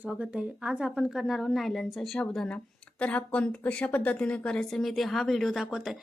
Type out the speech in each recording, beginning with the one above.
स्वागत आहे. आज आपण करणार आहोत नायलनचा साबुदाणा. तर हा कोण कशा पद्धतीने करायचा मी ते हा व्हिडिओ दाखवत आहे.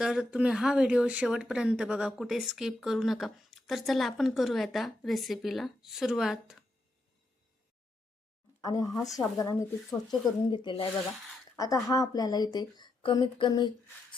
तर तुम्ही हा व्हिडिओ शेवटपर्यंत बघा कुठे स्किप करू नका. तर चला आपण करूया आता रेसिपीला सुरुवात. आणि हा साबुदाणा मी ते स्वच्छ करून घेतलेला आहे बघा. आता हा आपल्याला इथे कमीत कमी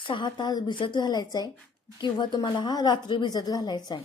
सहा तास भिजत घालायचा आहे किंवा तुम्हाला हा रात्री भिजत घालायचा आहे.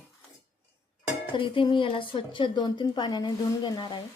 तर इथे मी याला स्वच्छ दोन तीन पाण्याने धुवून घेणार आहे.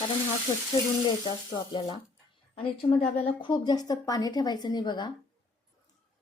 कारण हा स्वच्छ धुवून घ्यायचा असतो आपल्याला. आणि याच्यामध्ये आपल्याला खूप जास्त पाणी ठेवायचं नाही बघा.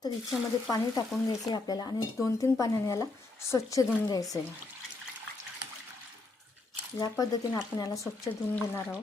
तर याच्यामध्ये पाणी टाकून घ्यायचं आहे आपल्याला आणि दोन तीन पाण्याने याला स्वच्छ धुवून घ्यायचं आहे या पद्धतीने आपण याला स्वच्छ धुवून घेणार आहोत.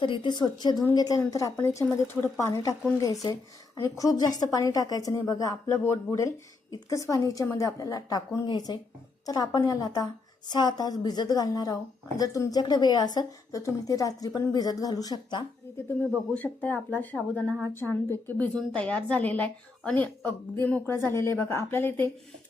तर इथे स्वच्छ धुवून घेतल्यानंतर आपण याच्यामध्ये थोडं पाणी टाकून घ्यायचं आहे आणि खूप जास्त पाणी टाकायचं नाही बघा. आपलं बोट बुडेल. इतकंच पाणी याच्यामध्ये आपल्याला टाकून घ्यायचं आहे तर आपण याला आता सहा तास भिजत घालणार आहोत जर तुमच्याकडे वेळ असेल तर तुम्ही ते रात्री पण भिजत घालू शकता. इथे तुम्ही बघू शकता आपला साबुदाणा हा छानपैकी भिजून तयार झालेला आहे. आणि अगदी मोकळा झालेला आहे बघा. आपल्याला इथे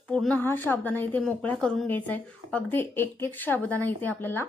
पूर्ण हा साबुदाणा इथे मोकळा करून घ्यायचा आहे. अगदी एक एक साबुदाणा इथे आपल्याला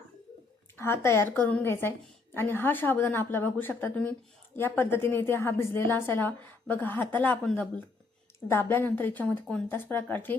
हा तयार करून घ्यायचा आहे. आणि हा साबुदाणा आपला बघू शकता तुम्ही. या पद्धतीने इथे हा भिजलेला असायला बघा हाताला आपण दाब दाबल्यानंतर याच्यामध्ये कोणत्याच प्रकारची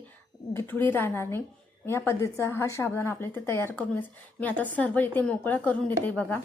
गिठुडी राहणार नाही. या पद्धतीचा हा साबुदाणा आपल्या इथे तयार करून मी आता सर्व इथे मोकळा करून घेते बघा.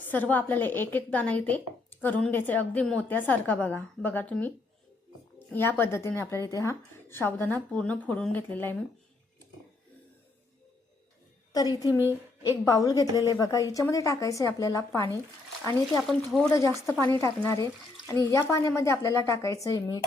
सर्व आपल्याला एक एक दाणा इथे करून घ्यायचं. आहे अगदी मोत्यासारखा बघा. बघा तुम्ही. या पद्धतीने आपल्याला इथे हा साबुदाणा पूर्ण फोडून घेतलेला आहे मी. तर इथे मी एक बाऊल घेतलेलं आहे बघा. याच्यामध्ये टाकायचं आहे आपल्याला पाणी. आणि इथे आपण थोडं जास्त पाणी टाकणार आहे. आणि या पाण्यामध्ये आपल्याला टाकायचं आहे मीठ.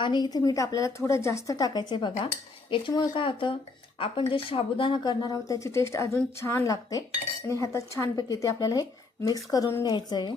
आणि इथे मीठ आपल्याला थोडं जास्त टाकायचं आहे बघा. याच्यामुळे काय होतं आपण जे साबुदाणा करणार आहोत त्याची टेस्ट अजून छान लागते. आणि हातात छानपैकी ते आपल्याला हे मिक्स करून घ्यायचं आहे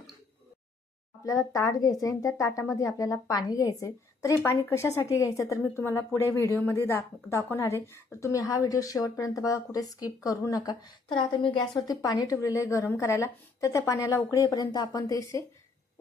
आपल्याला ताट घ्यायचं आहे आणि त्या ताटामध्ये आपल्याला पाणी घ्यायचं आहे तर हे पाणी कशासाठी घ्यायचं तर मी तुम्हाला पुढे व्हिडिओमध्ये दाख दाखवणार आहे. तर तुम्ही हा व्हिडिओ शेवटपर्यंत बघा कुठे स्किप करू नका. तर आता मी गॅसवरती पाणी ठेवलेलं आहे गरम करायला. तर त्या पाण्याला उकळेपर्यंत आपण ते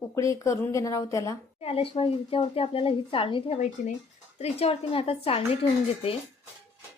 उकळी करून घेणार आहोत त्याला. ते आल्याशिवाय हिच्यावरती आपल्याला ही चाळणी ठेवायची नाही. तर हिच्यावरती मी आता चाळणी ठेवून घेते.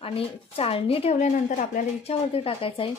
आणि चाळणी ठेवल्यानंतर आपल्याला हिच्यावरती टाकायचं आहे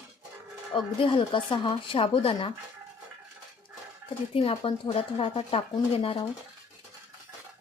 अगदी हलकासा हा शाबुदाना तर इथे आपण थोडा थोडा आता टाकून घेणार आहोत.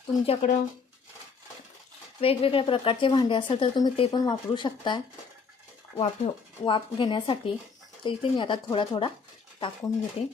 तुमच्याकडं वेगवेगळ्या प्रकारचे भांडे असेल तर तुम्ही ते पण वापरू शकता वाफ वाफ घेण्यासाठी. तर इथे मी आता थोडा थोडा टाकून घेते.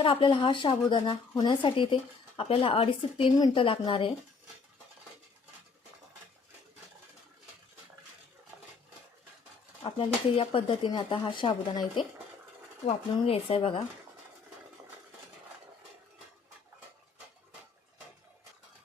तर आपल्याला हा साबुदाणा होण्यासाठी इथे आपल्याला अडीच ते तीन मिनटं लागणार आहे. आपल्याला इथे या पद्धतीने आता हा साबुदाणा इथे वापरून घ्यायचा आहे बघा.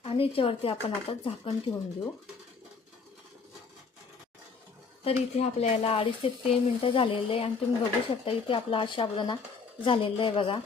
आणि याच्यावरती आपण आता झाकण ठेवून देऊ. तर इथे आपल्याला अडीच ते तीन मिनटं झालेलं आहे आणि तुम्ही बघू शकता इथे आपला हा साबुदाणा झालेला आहे बघा.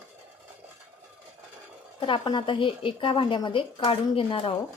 तर आपण आता हे एका भांड्यामध्ये काढून घेणार आहोत.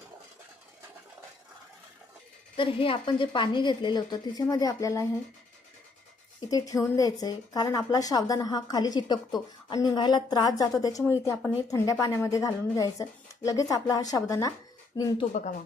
तर हे आपण जे पाणी घेतलेलं होतं त्याच्यामध्ये आपल्याला हे इथे ठेवून द्यायचं आहे कारण आपला साबुदाणा हा खाली चिटकतो आणि निघायला त्रास जातो त्याच्यामुळे इथे आपण हे थंड्या पाण्यामध्ये घालून द्यायचं लगेच आपला हा साबुदाणा निघतो बघा मग.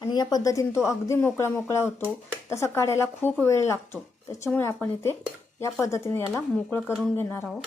आणि या पद्धतीने तो अगदी मोकळा मोकळा होतो. तसा काढायला खूप वेळ लागतो. त्याच्यामुळे आपण इथे या पद्धतीने याला मोकळं करून घेणार आहोत.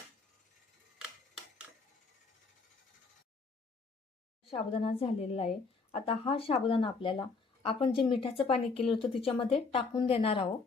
साबुदाणा झालेला आहे. आता हा साबुदाणा आपल्याला आपण जे मिठाचं पाणी केलं होतं तिच्यामध्ये टाकून देणार आहोत.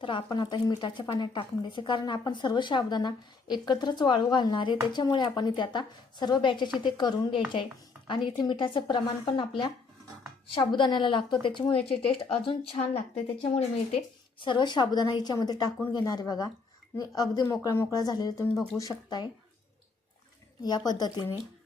तर आपण आता हे मिठाच्या पाण्यात टाकून द्यायचं. कारण आपण सर्व साबुदाणा एकत्रच वाळू घालणार आहे. त्याच्यामुळे आपण इथे आता सर्व बॅचेस इथे करून घ्यायचे आहे. आणि इथे मिठाचं प्रमाण पण आपल्या साबुदाण्याला लागतो. त्याच्यामुळे याची टेस्ट अजून छान लागते. त्याच्यामुळे मी इथे सर्व साबुदाणा याच्यामध्ये टाकून घेणार आहे बघा. आणि अगदी मोकळा मोकळा झालेला तुम्ही बघू शकताय. या पद्धतीने.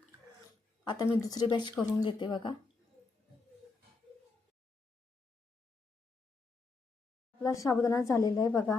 आता मी दुसरी बॅच करून घेते बघा. आपला साबुदाणा झालेला आहे बघा.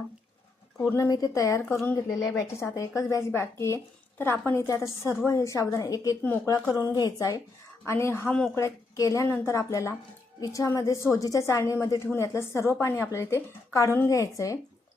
पूर्ण मी ते तयार करून घेतलेले आहे बॅचेस आता एकच बॅच बाकी आहे. तर आपण इथे आता सर्व हे साबुदाणा एक एक मोकळा करून घ्यायचा आहे. आणि हा मोकळा केल्यानंतर आपल्याला याच्यामध्ये सोजीच्या चाळणीमध्ये ठेवून यातलं सर्व पाणी आपल्याला इथे काढून घ्यायचं आहे.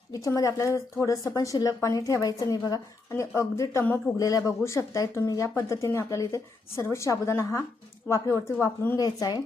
याच्यामध्ये आपल्याला थोडंसं पण शिल्लक पाणी ठेवायचं नाही बघा. आणि अगदी टम्म फुगलेला बघू शकताय तुम्ही. या पद्धतीने आपल्याला इथे सर्व साबुदाणा हा वाफेवरती वापरून घ्यायचा आहे.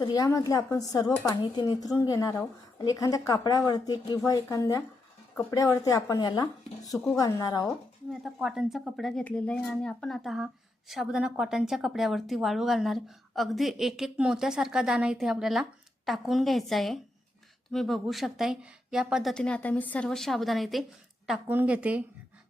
तर यामधले आपण सर्व पाणी ते निथरून घेणार आहोत. आणि एखाद्या कापडावरती किंवा एखाद्या कपड्यावरती आपण याला सुकू घालणार आहोत. मी आता कॉटनचा कपडा घेतलेला आहे आणि आपण आता हा साबुदाणा कॉटनच्या कपड्यावरती वाळू घालणार. आहे. अगदी एक एक मोत्यासारखा दाणा इथे आपल्याला टाकून घ्यायचा आहे. तुम्ही बघू शकताय. या पद्धतीने आता मी सर्व साबुदाणा इथे टाकून घेते.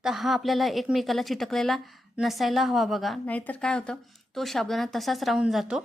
तर हा आपल्याला एकमेकाला चिटकलेला नसायला हवा बघा. नाहीतर काय होतं? तो साबुदाणा तसाच राहून जातो.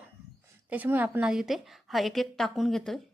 त्याच्यामुळे आपण आधी इथे हा एक एक टाकून घेतो आहे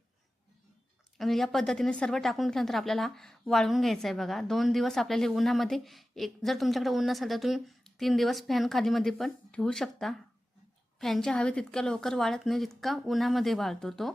आणि या पद्धतीने सर्व टाकून घेतल्यानंतर आपल्याला वाळवून घ्यायचं आहे बघा. दोन दिवस आपल्याला उन्हामध्ये एक जर तुमच्याकडे ऊन नसेल तर तुम्ही तीन दिवस फॅन खालीमध्ये पण ठेवू शकता. फॅनच्या हवेत तितक्या लवकर वाळत नाही जितका उन्हामध्ये वाळतो तो.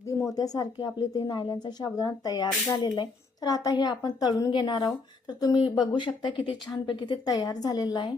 अगदी मोत्यासारखे आपले ते नायलॉनचा साबुदाणा तयार झालेला आहे. तर आता हे आपण तळून घेणार आहोत. तर तुम्ही बघू शकता किती छानपैकी ते तयार झालेलं आहे.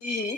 हे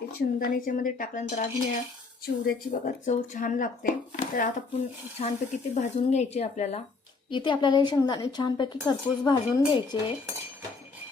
ते शेंगदाण्याच्यामध्ये टाकल्यानंतर अजून या चिवड्याची बघा चव छान लागते. तर आता पण छानपैकी ते भाजून घ्यायचे आपल्याला. इथे आपल्याला हे शेंगदाणे छानपैकी खरपूस भाजून घ्यायचे.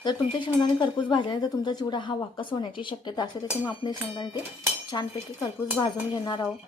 जर तुमचे शेंगदाणे खरपूस भाजले तर तुमचा चिवडा हा वाकस होण्याची शक्यता असते. त्याच्यामुळे आपण शेंगदाणे ते छानपैकी खरपूस भाजून घेणार आहोत.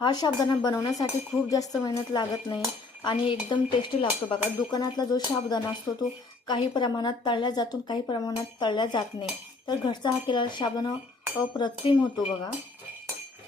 हा साबुदाणा बनवण्यासाठी खूप जास्त मेहनत लागत नाही आणि एकदम टेस्टी लागतो बघा. दुकानातला जो साबुदाणा असतो तो काही प्रमाणात तळल्या जातो काही प्रमाणात तळल्या जात नाही. तर घरचा हा केलेला साबुदाणा अप्रतिम होतो बघा.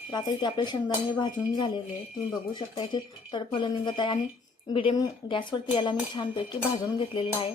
तर आता इथे आपले शेंगदाणे भाजून झालेले आहे तुम्ही बघू शकता इथे तडफलं निघत आहे आणि मिडियम गॅसवरती याला मी छानपैकी भाजून घेतलेलं आहे.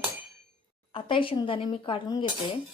आता हे शेंगदाणे मी काढून घेते.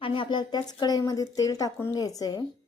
आणि आपल्याला त्याच कढईमध्ये तेल टाकून घ्यायचं आहे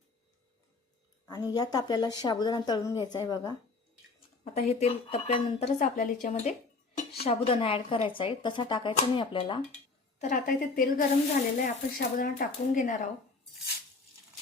आणि यात आपल्याला साबुदाणा तळून घ्यायचा आहे बघा. आता हे तेल तपल्यानंतरच आपल्याला याच्यामध्ये साबुदाणा ॲड करायचा आहे. तसा टाकायचा नाही आपल्याला. तर आता इथे तेल गरम झालेलं आहे. आपण साबुदाणा टाकून घेणार आहोत.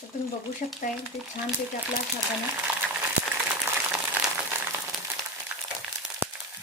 तर तुम्ही बघू शकताय ते छानपैकी आपला साबुदाणा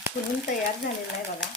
फुलून तयार झालेला आहे बघा.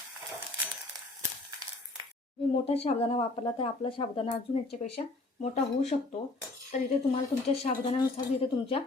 मी मोठा साबुदाणा वापरला तर आपला साबुदाणा अजून याच्यापेक्षा मोठा होऊ शकतो. तर इथे तुम्हाला तुमच्या साबुदाण्यानुसार इथे तुमच्या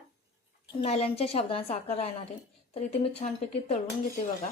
नाल्यांच्या साबुदाण्याचा आकार राहणार आहे. तर इथे मी छानपैकी तळून घेते बघा.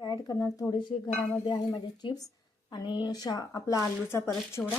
ॲड करणार थोडीशी घरामध्ये आहे माझे चिप्स आणि शा आपला आलूचा परत चिवडा.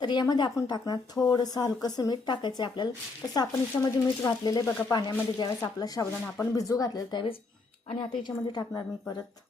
तर यामध्ये आपण टाकणार थोडंसं हलकंसं मीठ टाकायचं आहे आपल्याला. तसं आपण याच्यामध्ये मीठ घातलेलं आहे बघा पाण्यामध्ये. ज्यावेळेस आपला साबुदाणा आपण भिजू घातलेलं त्यावेळेस. आणि आता याच्यामध्ये टाकणार मी परत.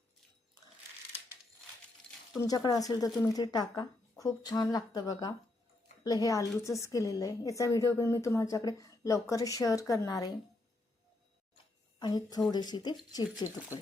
तुमच्याकडे असेल तर तुम्ही ते टाका. खूप छान लागतं बघा. आपलं हे आलूचंच केलेलं आहे. याचा व्हिडिओ पण मी तुमच्याकडे लवकरच शेअर करणार आहे. आणि थोडीशी ती चिपची तुकडे.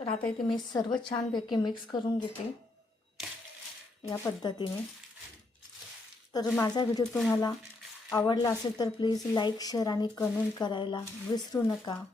तर आता इथे मी सर्व छानपैकी मिक्स करून घेते. या पद्धतीने. तर माझा व्हिडिओ तुम्हाला आवडला असेल तर प्लीज लाईक शेअर आणि कमेंट करायला विसरू नका.